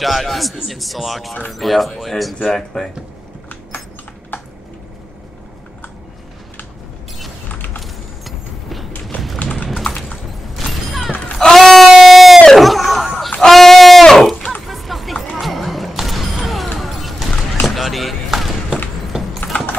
shot is insta locked for life Yep, points. exactly. Oh! Oh! Compass. Nutty.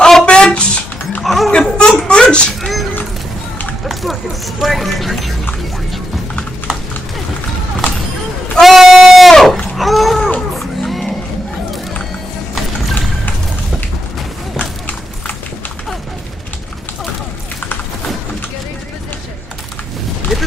Oh, bitch! You fuck, bitch! That's fucking spicy.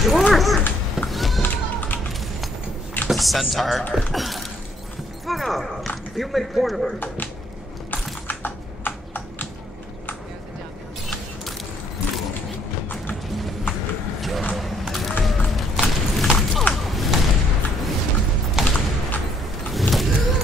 Get! Centaur. Fuck off. People make porn of her.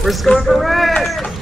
We're just going for rest!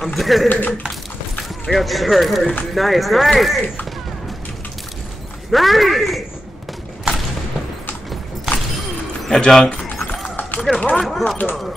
I'm dead. I got short. Nice, nice! Nice! Yeah, junk. Fucking hot popped up.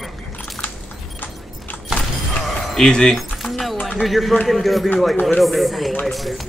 Easy. No one. Dude, you're fucking gonna be like Widowmaker for life, dude.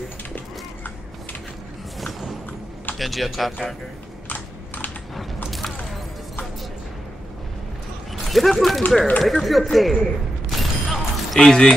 Genji up top here. Get that fucking fair. Make her feel pain. Easy.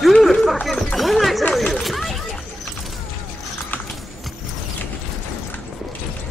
Dude, fucking, what did I tell you?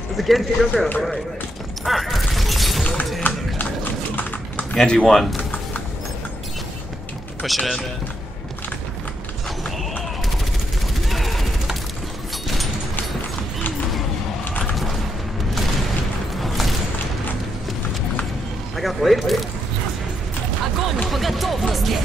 It's a Genji Joker on the right. Genji one. Push it in. I got blade. Огонь по готовности.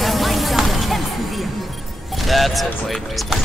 Gemeinsam kämpfen wir. That's a way to expect.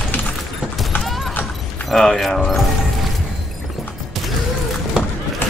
Oh, yeah, whatever.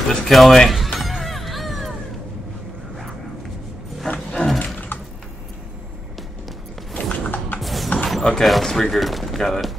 Just kill me. Okay, let's regroup. Got it.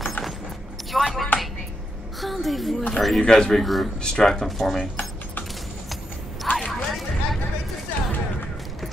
Rendezvous avec Alright, you guys regroup. Distract them for me.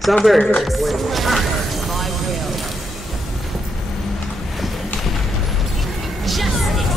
Sunbury. my will. Justice.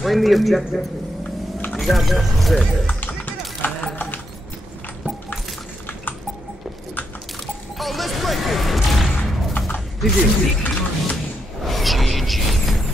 Claim the objective. You got this. That's it. GG. GG.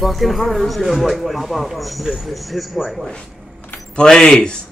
Fucking Hunter's gonna like pop off. This is, this is his play. Please!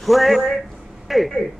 Play. Hey.